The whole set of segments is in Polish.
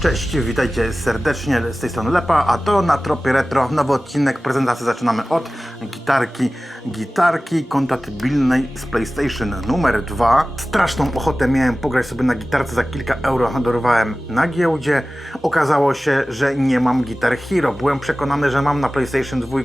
Cześć, witajcie serdecznie z tej strony Lepa, a to na Tropie Retro nowy odcinek prezentacji zaczynamy od gitarki, gitarki kompatybilnej z PlayStation numer 2. Straszną ochotę miałem pograć sobie na gitarce za kilka euro, dorwałem na giełdzie. Okazało się, że nie mam Guitar Hero. Byłem przekonany, że mam na PlayStation 2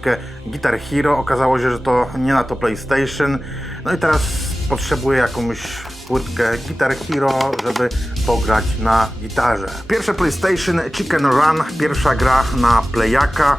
Guitar Hero, okazało się, że to nie na to PlayStation. No i teraz potrzebuję jakąś płytkę Guitar Hero, żeby pograć na gitarze. Pierwsze PlayStation Chicken Run, pierwsza gra na Playaka,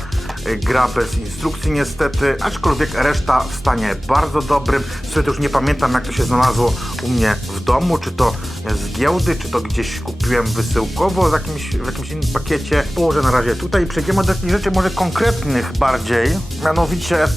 gra bez instrukcji niestety, aczkolwiek reszta w stanie bardzo dobrym. To już nie pamiętam jak to się znalazło u mnie w domu, czy to z giełdy, czy to gdzieś kupiłem wysyłkowo w jakimś, w jakimś innym pakiecie. Położę na razie tutaj, przejdziemy do takich rzeczy może konkretnych bardziej, mianowicie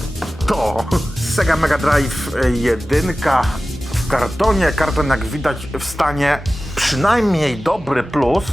to Sega Mega Drive 1 kartonie. Karton, jak widać, w stanie przynajmniej dobry plus.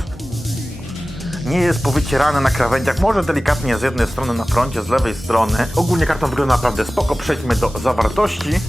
Nie jest powycierany na krawędziach, może delikatnie z jednej strony na froncie, z lewej strony. Ogólnie karton wygląda naprawdę spoko. Przejdźmy do zawartości.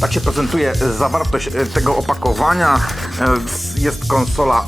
Tak się prezentuje zawartość e, tego opakowania. E, Jest konsola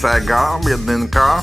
Sega, jedynka.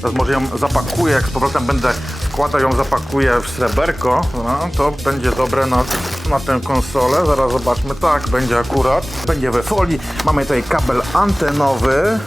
Teraz może ją zapakuję, jak z powrotem będę wkładał ją, zapakuję w sreberko, no, to będzie dobre na, na tę konsolę. Zaraz zobaczmy, tak, będzie akurat. Będzie we folii. Mamy tutaj kabel antenowy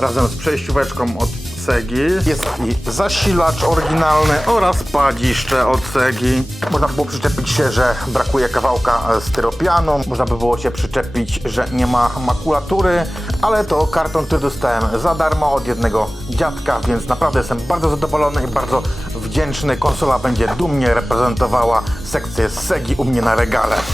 razem z przejścióweczką od Segi. Jest i zasilacz oryginalny oraz padziszcze od Segi. Można by było przyczepić się, że brakuje kawałka styropianu. Można by było się przyczepić, że nie ma makulatury, ale to karton, który dostałem za darmo od jednego dziadka, więc naprawdę jestem bardzo zadowolony i bardzo wdzięczny. Konsola będzie dumnie reprezentowała sekcję Segi u mnie na regale.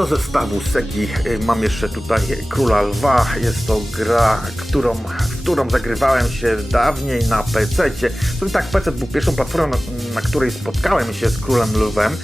Do zestawu Segi y, mam jeszcze tutaj Króla Lwa. Jest to gra, którą, w którą zagrywałem się dawniej na PC. To tak, PC był pierwszą platformą, na której spotkałem się z Królem Lwem.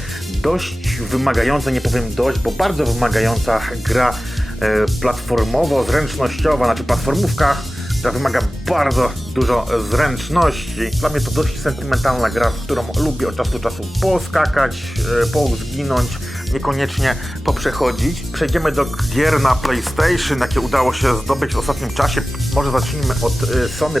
Dość wymagająca, nie powiem dość, bo bardzo wymagająca gra e, platformowo-zręcznościowa, znaczy platformówka która wymaga bardzo dużo zręczności. Dla mnie to dość sentymentalna gra, w którą lubię od czasu do czasu poskakać, e, pozginąć, niekoniecznie poprzechodzić. Przejdziemy do gier na PlayStation, jakie udało się zdobyć w ostatnim czasie. Może zacznijmy od e, Sony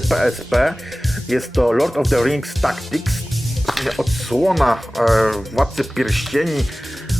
PSP. Jest to Lord of the Rings Tactics, odsłona e, Władcy Pierścieni,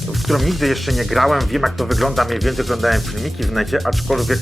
w którą nigdy jeszcze nie grałem. Wiem jak to wygląda, mniej więcej oglądałem filmiki w necie, aczkolwiek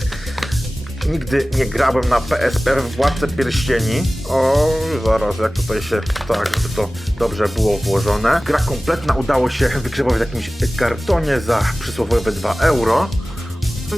Nigdy nie grałem na PSP w Władce Pierścieni. O, zaraz, jak tutaj się, tak, żeby to dobrze było włożone. Gra kompletna udało się wygrzebać w jakimś kartonie za przysłowiowe 2 euro.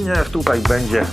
Nie, tutaj będzie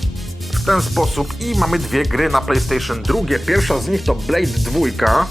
w ten sposób i mamy dwie gry na PlayStation. Drugie, pierwsza z nich to Blade 2.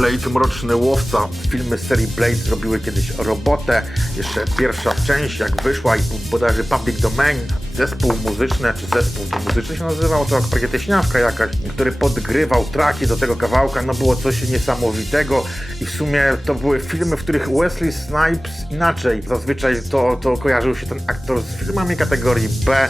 Blade Mroczny Łowca. Filmy z serii Blade zrobiły kiedyś robotę. Jeszcze pierwsza część, jak wyszła i bodajże Public Domain, zespół muzyczny, czy zespół muzyczny się nazywał, to jak pieśniawka jakaś, który podgrywał traki do tego kawałka, no było coś niesamowitego i w sumie to były filmy, w których Wesley Snipes inaczej. Zazwyczaj to, to kojarzył się ten aktor z filmami kategorii B,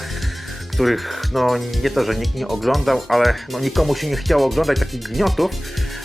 których no nie to, że nikt nie oglądał, ale no nikomu się nie chciało oglądać takich gniotów,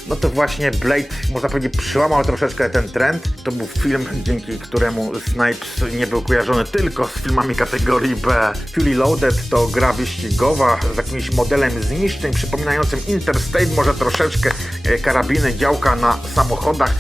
no to właśnie Blade, można powiedzieć, przełamał troszeczkę ten trend. To był film, dzięki któremu Snipes nie był kojarzony tylko z filmami kategorii B. Fully Loaded to gra wyścigowa z jakimś modelem zniszczeń przypominającym Interstate, może troszeczkę e, karabiny, działka na samochodach.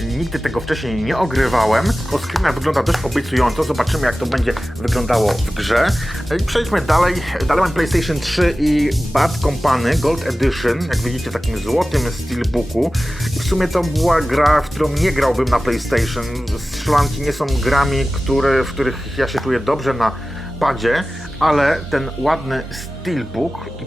Nigdy tego wcześniej nie ogrywałem. Screenach wygląda dość obiecująco. Zobaczymy jak to będzie wyglądało w grze. I przejdźmy dalej. Dalej mam PlayStation 3 i Bad Company Gold Edition. Jak widzicie w takim złotym steelbooku. W sumie to była gra, w którą nie grałbym na PlayStation. Strzelanki nie są grami, które, w których ja się czuję dobrze na padzie. Ale ten ładny steelbook i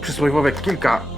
przysłowiowe kilka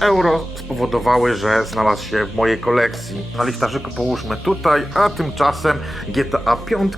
euro spowodowały, że znalazł się w mojej kolekcji. Na lichtarzyku połóżmy tutaj, a tymczasem GTA 5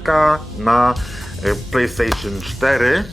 na y, PlayStation 4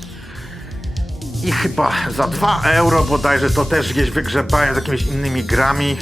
i chyba za 2 euro bodajże to też gdzieś wygrzebałem z jakimiś innymi grami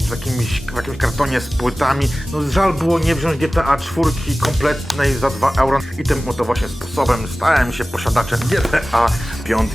w jakimś, w jakimś kartonie z płytami. No żal było nie wziąć GTA 4 kompletnej za 2 euro i tym oto właśnie sposobem stałem się posiadaczem GTA 5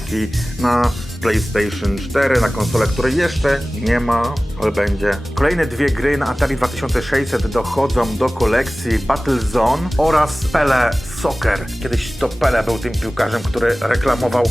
na PlayStation 4, na konsolę, której jeszcze nie ma, ale będzie. Kolejne dwie gry na Atari 2600 dochodzą do kolekcji Battlezone oraz Pele Soccer. Kiedyś to Pele był tym piłkarzem, który reklamował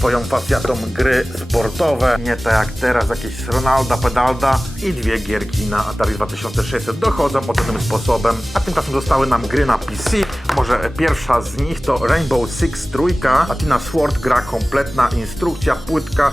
swoją pasjatą gry sportowe. Nie tak jak teraz jakieś Ronalda, Pedalda i dwie gierki na Atari 2600 dochodzą podobnym sposobem. A tymczasem zostały nam gry na PC. Może pierwsza z nich to Rainbow Six Trójka. Latina Sword gra kompletna instrukcja, płytka,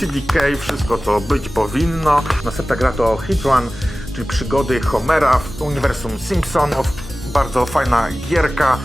CDK, wszystko co być powinno. Następna gra to Hit Run, czyli przygody Homera w uniwersum Simpsonów. Bardzo fajna gierka.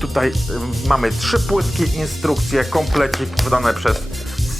Tutaj y, mamy trzy płytki, instrukcje, komplecik wydane przez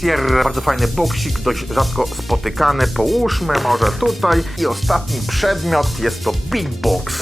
Sierra. Bardzo fajny boksik, dość rzadko spotykany. Połóżmy może tutaj. I ostatni przedmiot jest to Big Box.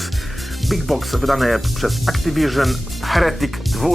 Big Box wydany przez Activision Heretic 2.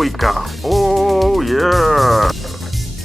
Oh yeah!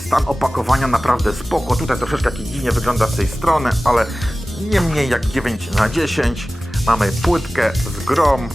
Stan opakowania naprawdę spoko. Tutaj troszeczkę jak dziwnie wygląda z tej strony, ale nie mniej jak 9 na 10. Mamy płytkę z grom.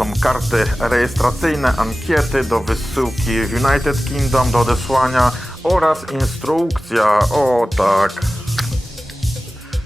Są karty rejestracyjne, ankiety do wysyłki w United Kingdom do odesłania oraz instrukcja. O tak.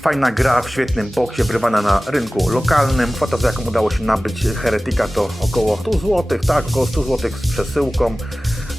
Fajna gra w świetnym boksie, wrywana na rynku lokalnym. Kwota, za jaką udało się nabyć Heretyka to około 100 zł, tak, około 100 zł z przesyłką.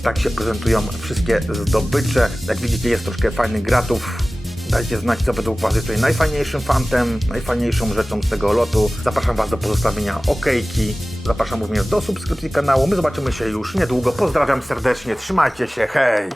Tak się prezentują wszystkie zdobycze. Jak widzicie jest troszkę fajnych gratów. Dajcie znać, co według Was jest tutaj najfajniejszym fantem, najfajniejszą rzeczą z tego lotu. Zapraszam Was do pozostawienia okejki. Zapraszam również do subskrypcji kanału. My zobaczymy się już niedługo. Pozdrawiam serdecznie, trzymajcie się, hej!